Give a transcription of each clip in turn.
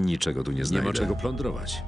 Niczego tu nie Nie znajdę. ma czego plądrować.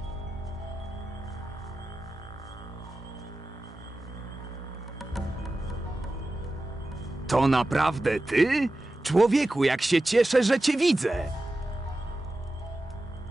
To naprawdę ty? Człowieku, jak się cieszę, że cię widzę.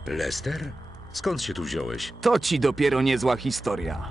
Lester? Skąd się tu wziąłeś? To ci dopiero niezła historia.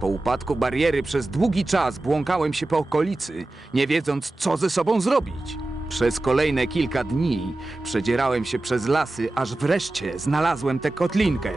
Po upadku bariery przez długi czas błąkałem się po okolicy, nie wiedząc, co ze sobą zrobić. Przez kolejne kilka dni przedzierałem się przez lasy, aż wreszcie znalazłem tę kotlinkę.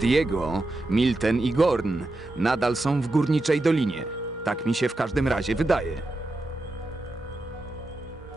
Diego, Milten i Gorn nadal są w górniczej dolinie. Tak mi się w każdym razie wydaje.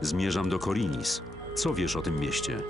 Zmierzam do Korinis. Co wiesz o tym mieście?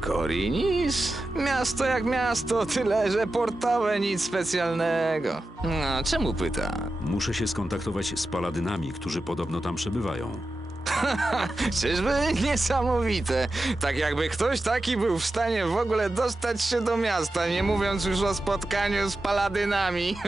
Korinis? Miasto jak miasto, tyle że portowe, nic specjalnego. No, czemu pyta? Muszę się skontaktować z paladynami, którzy podobno tam przebywają. Czyżby niesamowite? Tak jakby ktoś taki był w stanie w ogóle dostać się do miasta, nie mówiąc już o spotkaniu z paladynami.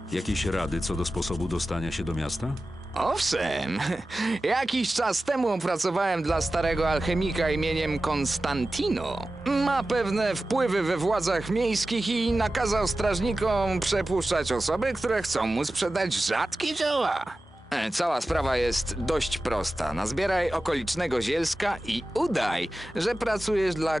Jakieś rady co do sposobu dostania się do miasta? Owszem, jakiś czas temu pracowałem dla starego alchemika imieniem Konstantino. Ma pewne wpływy we władzach miejskich i nakazał strażnikom przepuszczać osoby, które chcą mu sprzedać rzadkie dzieła. E, Cała sprawa jest dość prosta. Nazbieraj okolicznego zielska i udaj, że pracujesz dla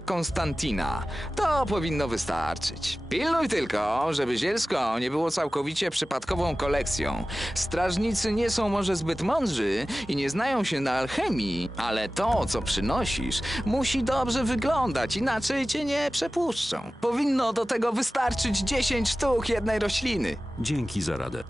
Konstantina. To powinno wystarczyć. Pilnuj tylko, żeby zielsko nie było całkowicie przypadkową kolekcją. Strażnicy nie są może zbyt mądrzy i nie znają się na alchemii, ale to, co przynosisz, musi dobrze wyglądać, inaczej cię nie przepuszczą. Powinno do tego wystarczyć 10 sztuk jednej rośliny. Dzięki za radę.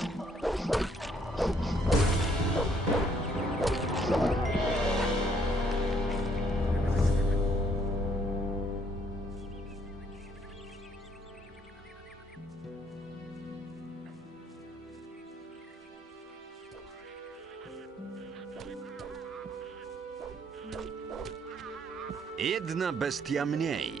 Jedna bestia mniej.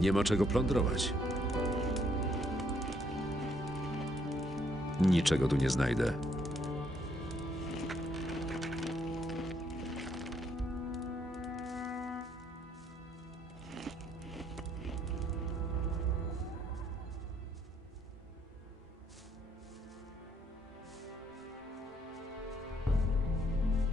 Nie ma czego plądrować. Niczego tu nie znajdę.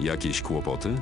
Jakieś kłopoty?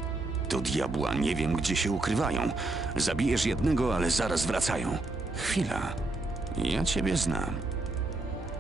Do diabła, nie wiem gdzie się ukrywają. Zabijesz jednego, ale zaraz wracają. Chwila. Ja ciebie znam.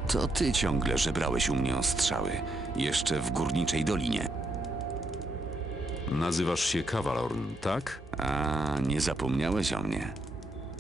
To ty ciągle żebrałeś u mnie o strzały. Jeszcze w górniczej dolinie. Nazywasz się Kawalorn, tak? A, nie zapomniałeś o mnie.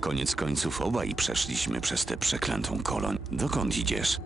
Koniec końców obaj przeszliśmy przez tę przeklętą koloń. Dokąd idziesz?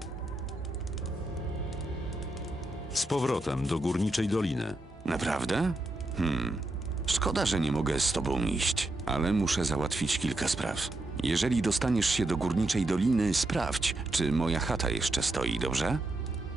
Z powrotem do Górniczej Doliny. Naprawdę? Hmm. Szkoda, że nie mogę z tobą iść, ale muszę załatwić kilka spraw. Jeżeli dostaniesz się do Górniczej Doliny, sprawdź, czy moja chata jeszcze stoi, dobrze?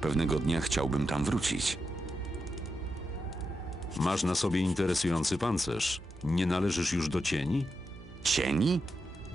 Pewnego dnia chciałbym tam wrócić. Masz na sobie interesujący pancerz. Nie należysz już do cieni? Cieni?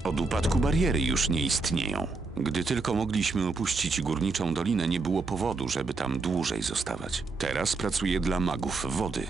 Od upadku bariery już nie istnieją. Gdy tylko mogliśmy opuścić Górniczą Dolinę, nie było powodu, żeby tam dłużej zostawać. Teraz pracuję dla magów wody.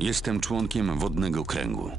Jestem członkiem Wodnego Kręgu.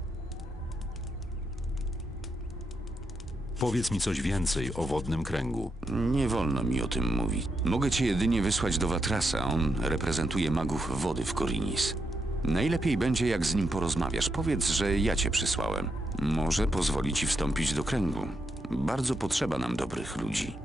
Powiedz mi coś więcej o wodnym kręgu. Nie wolno mi o tym mówić. Mogę cię jedynie wysłać do Watrasa. On reprezentuje magów wody w Korinis. Najlepiej będzie, jak z nim porozmawiasz. Powiedz, że ja cię przysłałem. Może pozwoli ci wstąpić do kręgu. Bardzo potrzeba nam dobrych ludzi.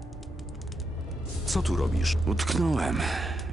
Co tu robisz? Utknąłem.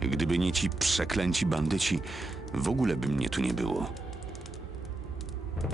Gdyby nie ci przeklęci bandyci, w ogóle by mnie tu nie było.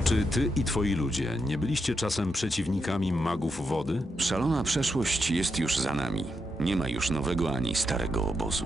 Czy ty i twoi ludzie nie byliście czasem przeciwnikami magów wody? Szalona przeszłość jest już za nami. Nie ma już nowego ani starego obozu.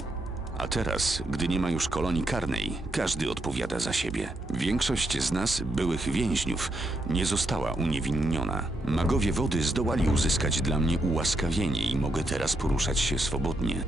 A teraz, gdy nie ma już kolonii karnej, każdy odpowiada za siebie. Większość z nas, byłych więźniów, nie została uniewinniona. Magowie wody zdołali uzyskać dla mnie ułaskawienie i mogę teraz poruszać się swobodnie.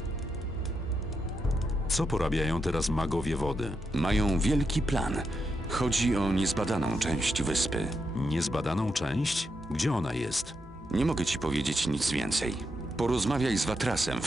Co porabiają teraz magowie wody? Mają wielki plan. Chodzi o niezbadaną część wyspy. Niezbadaną część? Gdzie ona jest? Nie mogę ci powiedzieć nic więcej. Porozmawiaj z Watrasem.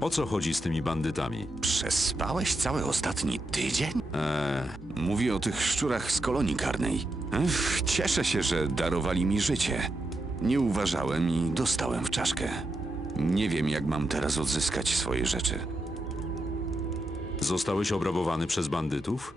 O co chodzi z tymi bandytami? Przespałeś cały ostatni tydzień? Eee, Mówię o tych szczurach z kolonii karnej. Ech, cieszę się, że darowali mi życie. Nie uważałem i dostałem w czaszkę. Nie wiem, jak mam teraz odzyskać swoje rzeczy. zostałeś obrabowany przez bandytów?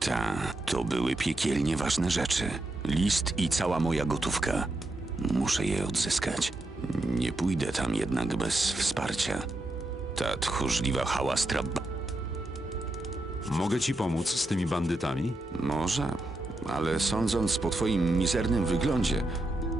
Ta, to były piekielnie ważne rzeczy. List i cała moja gotówka. Muszę je odzyskać. Nie pójdę tam jednak bez wsparcia. Ta tchórzliwa hałastra ba- Mogę ci pomóc z tymi bandytami? Może, ale sądząc po twoim mizernym wyglądzie,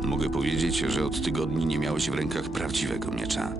mogę powiedzieć, że od tygodni nie miałeś w rękach prawdziwego miecza.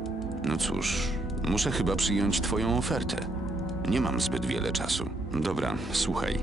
No cóż, muszę chyba przyjąć twoją ofertę. Nie mam zbyt wiele czasu. Dobra, słuchaj.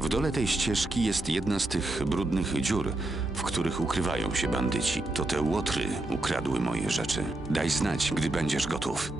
W dole tej ścieżki jest jedna z tych brudnych dziur, w których ukrywają się bandyci. To te łotry ukradły moje rzeczy. Daj znać, gdy będziesz gotów.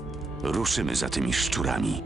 Ruszymy za tymi szczurami.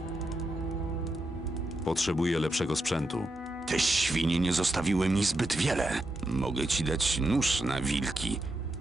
Potrzebuję lepszego sprzętu. Te świnie nie zostawiły mi zbyt wiele. Mogę ci dać nóż na wilki.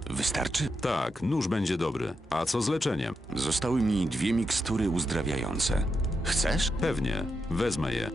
Wystarczy? Tak, nóż będzie dobry. A co z leczeniem? Zostały mi dwie mikstury uzdrawiające. Chcesz? Pewnie, wezmę je.